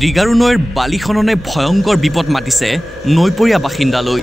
দীঘাৰু নৈৰ বালিখননে ভয়ংকৰ বিপদ মাতিছে নৈপৰীয়া বাসিন্দালৈ।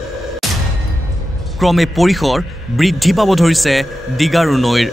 ক্ৰমে পৰিসৰ বৃদ্ধি পাব ধৰিছে দীঘাৰু নৈৰ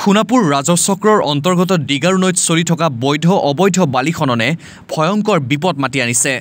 সোণাপুৰ ৰাজচক্ৰৰ অন্তৰ্গত দীঘাৰু নৈত চলি থকা বৈধ অবৈধ বালিখননে ভয়ংকৰ বিপদ মাতি আনিছে।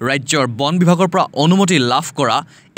ৰাজ্যৰ বন বিভাগৰ পৰা অনুমতি লাভ কৰা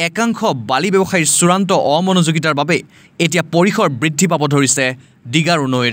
একাংশ বালি ব্যৱসায়ীৰ চূড়ান্ত অমনোযোগিতাৰ বাবে এতিয়া পৰিসৰ বৃদ্ধি পাব ধৰিছে দীঘাৰু নৈৰ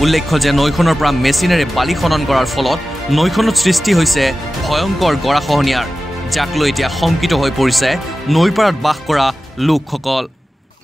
উল্লেখ্য যে নৈখনৰ পৰা মেচিনেৰে বালি খনন কৰাৰ ফলত নৈখনত সৃষ্টি হৈছে ভয়ংকৰ গৰাখহনীয়াৰ যাক লৈ এতিয়া শংকিত হৈ পৰিছে নৈৰ পাৰত বাস কৰা লোকসকল।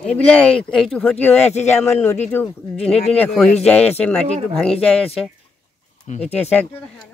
এইবিলাক এই- এইটো ক্ষতি হৈ আছে যে আমাৰ নদীটো দিনে দিনে খহি যাই আছে মাটিটো ভাঙি যাই আছে। এতিয়া চাওক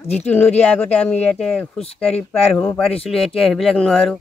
যিটো নদী আগতে আমি ইয়াতে খোজকাঢ়ি পাৰ হ'ব পাৰিছিলোঁ এতিয়া সেইবিলাক নোৱাৰোঁ।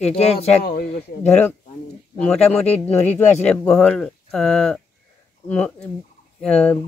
এতিয়া চাওক ধৰক মোটামুটি নদীটো আছিলে বহল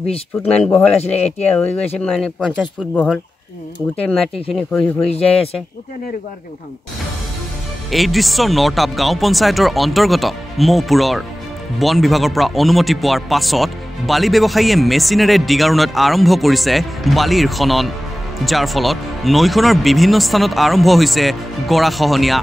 বিছ ফুটমান বহল আছিলে এতিয়া হৈ গৈছে মানে পঞ্চাছ ফুট বহল। গোটেই মাটিখিনি খহি খহি যাই আছে। এই দৃশ্য নৰ্তাপ গাঁও পঞ্চায়তৰ অন্তৰ্গত মৌপুৰৰ বন বিভাগৰ পৰা অনুমতি পোৱাৰ পাছত বালি ব্যৱসায়ীয়ে মেচিনেৰে নৈত আৰম্ভ কৰিছে বালিৰ খনন। যাৰ ফলত নৈখনৰ বিভিন্ন স্থানত আৰম্ভ হৈছে গৰাখহনীয়া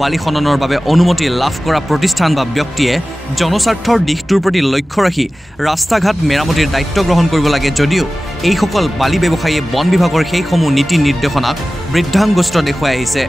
বালি খননৰ বাবে অনুমতি লাভ কৰা প্ৰতিষ্ঠান বা ব্যক্তিয়ে জনস্বাৰ্থৰ দিশটোৰ প্ৰতি লক্ষ্য ৰাখি ৰাস্তা ঘাট মেৰামতিৰ দায়িত্ব গ্ৰহণ কৰিব লাগে যদিও এইসকল বালি ব্যৱসায়ীয়ে বন বিভাগৰ সেইসমূহ নীতি নিৰ্দেশনাক বৃদ্ধাংগুষ্ট দেখুৱাই আহিছে।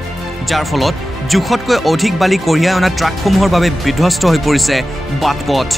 যাৰ ফলত জোখতকৈ অধিক বালি কঢ়িয়াই অনা ট্ৰাকসমূহৰ বাবে বিধ্বস্ত হৈ পৰিছে বাট পথ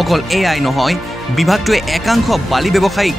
অকল এয়াই নহয় বিভাগটোৱে একাংশ বালি ব্যৱসায়ীক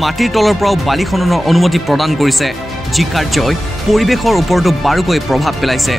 মাটিৰ তলৰ পৰাও বালি খননৰ অনুমতি প্ৰদান কৰিছে যি কাৰ্যই পৰিৱেশৰ ওপৰতো বাৰুকৈ প্ৰভাৱ পেলাইছে।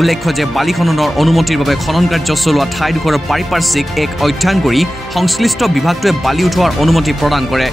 উল্লেখ্য যে বালি খননৰ অনুমতিৰ বাবে খনন কাৰ্য চলোৱা ঠাইডোখৰৰ পাৰিপাৰ্শ্বিক এক অধ্যয়ন কৰি সংশ্লিষ্ট বিভাগটোৱে বালি উঠোৱাৰ অনুমতি প্ৰদান কৰে।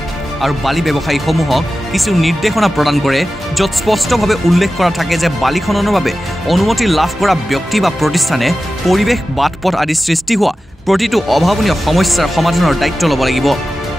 আৰু বালি ব্যৱসায়ীসমূহক কিছু নিৰ্দেশনা প্ৰদান কৰে য'ত স্পষ্টভাৱে উল্লেখ কৰা থাকে যে বালি খননৰ বাবে অনুমতি লাভ কৰা ব্যক্তি বা প্ৰতিষ্ঠানে পৰিৱেশ বাট পথ আদি সৃষ্টি হোৱা প্ৰতিটো অভাৱনীয় সমস্যাৰ সমাধানৰ দায়িত্ব ল'ব লাগিব।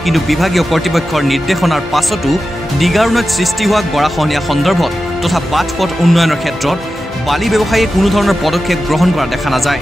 কিন্তু বিভাগীয় কৰ্তৃপক্ষৰ নিৰ্দেশনাৰ পাছতো দীঘাৰু নৈত সৃষ্টি হোৱা গৰাখহনীয়া সন্দৰ্ভত তথা বাট পথ উন্নয়নৰ ক্ষেত্ৰত বালি ব্যৱসায়ীয়ে কোনো ধৰণৰ পদক্ষেপ গ্ৰহণ কৰা দেখা নাযায়।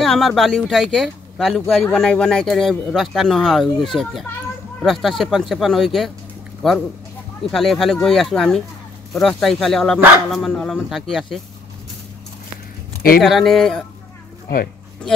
এই আমাৰ বালি উঠাইকে বালু কুৱাৰি বনাই বনাইকে এই ৰাস্তা নোহোৱা হৈ গৈছে এতিয়া। ৰাস্তা চেপন চেপন হৈকে ঘৰ ইফালে ইফালে গৈ আছোঁ আমি। ৰাস্তা ইফালে অলপমান অলপমান অলপমান থাকি আছে। এইকাৰণে হয়।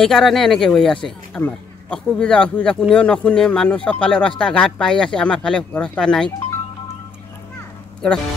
এইকাৰণে এনেকৈ হৈ আছে আমাৰ। অসুবিধা অসুবিধা কোনেও নুশুনে মানুহ চবফালে ৰাস্তা ঘাট পাই আছে আমাৰ ফালে ৰাস্তা নাই।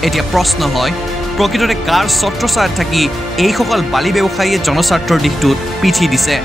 এতিয়া প্ৰশ্ন হয় প্ৰকৃততে কাৰ ছত্ৰছায়াত থাকি এইসকল বালি ব্যৱসায়ীয়ে জনস্বাৰ্থৰ দিশটোত পিঠি দিছে?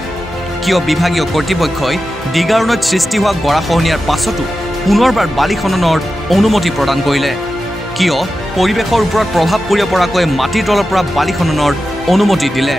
কিয় বিভাগীয় কৰ্তৃপক্ষই দীঘাৰু নৈত সৃষ্টি হোৱা গৰাখহনীয়াৰ পাছতো পুনৰবাৰ বালি খননৰ অনুমতি প্ৰদান কৰিলে? কিয় পৰিৱেশৰ ওপৰত প্ৰভাৱ পৰিব পৰাকৈ মাটিৰ তলৰ পৰা বালি খননৰ অনুমতি দিলে?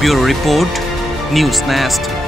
Bureau' report news nest.